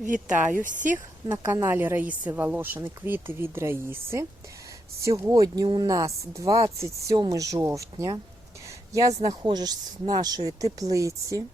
Вітаю всіх на каналі Раїси Волошини Квіти від Раїси. Сьогодні у нас 27 жовтня. Я знаходжусь в нашої теплиці.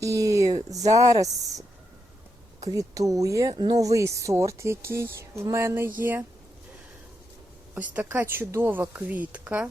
І зараз квітує новий сорт, який в мене є. Ось така чудова квітка.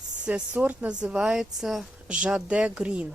Це сорт називається Жаде Грін.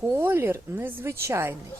Колір незвичайний.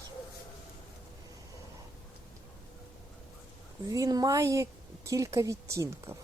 Він має кілька відтінків.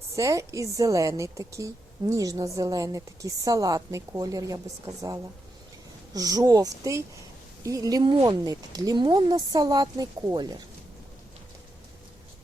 Це і зелений такий, ніжно-зелений, такий салатний колір, я би сказала. Жовтий і лимонний, такий лимонно-салатний колір.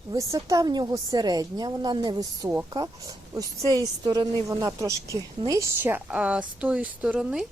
Висота в нього середня, вона невисока. Ось з цієї сторони вона трошки нижча, а з тої сторони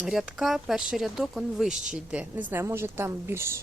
рядка, перший рядок, він вищий йде. Не знаю, може там більш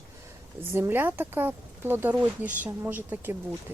земля така плодородніша, може таке бути.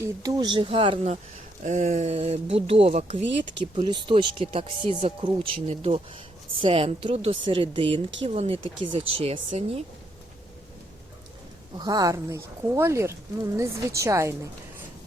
І дуже гарна е, будова квітки, полюсточки так всі закручені до центру, до серединки, вони такі зачесані. Гарний колір, ну, незвичайний.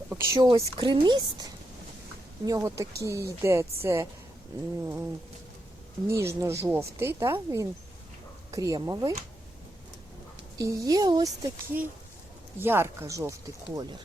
Якщо ось креміст, в нього такий йде це ніжно-жовтий, да? він кремовий. І є ось такий ярко-жовтий колір.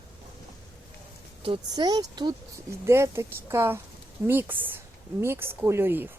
То це тут йде така мікс, мікс кольорів.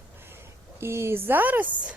І зараз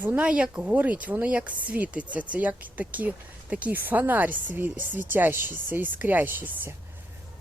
вона як горить, вона як світиться. Це як такий, такий фонарь сві, світящийся, іскрящийся.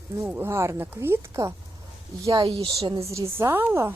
Ну, гарна квітка. Я її ще не зрізала.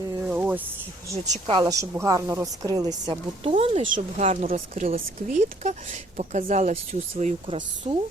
Е, Ось вже чекала, щоб гарно розкрилися бутони, щоб гарно розкрилась квітка, показала всю свою красу.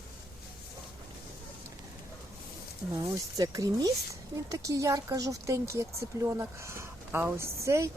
Ось це креміст, він такий ярко-жовтенький, як цыпленок. А ось цей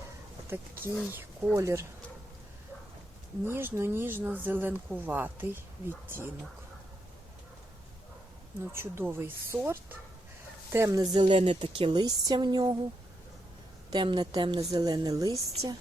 такий колір ніжно-ніжно-зеленкуватий відтінок. Ну, чудовий сорт. Темне-зелене таке листя в нього. Темне-темне зелене листя.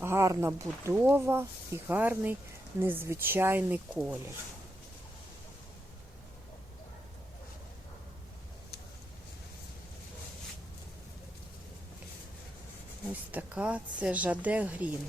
Гарна будова і гарний незвичайний колір. Ось така це Жаде Грін.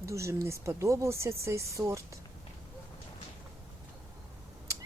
Дуже мені сподобався цей сорт.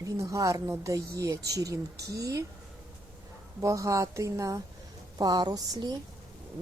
Він гарно дає черінки, багатий на парослі.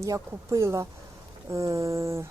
Я купила е,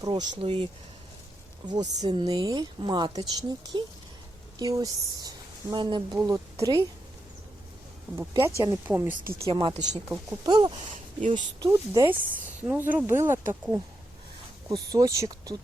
прошлої восени маточники. І ось в мене було три або п'ять, я не пам'ятаю, скільки я маточників купила. І ось тут десь ну, зробила таку кусочок тут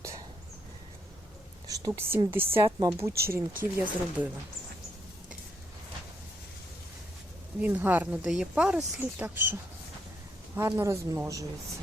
штук 70, мабуть, черенків я зробила. Він гарно дає парослі, так що гарно розмножується.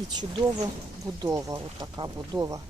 І чудова будова, отака будова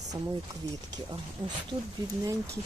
самої квітки. А ось тут бідненький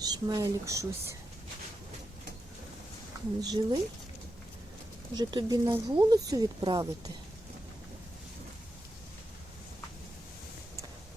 шмелік щось. Жили? Може тобі на вулицю відправити?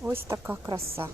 Ось така краса.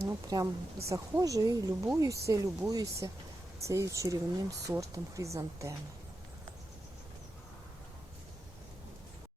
Ну, прям заходжу і любуюся, любуюся цією чарівним сортом хризантеми.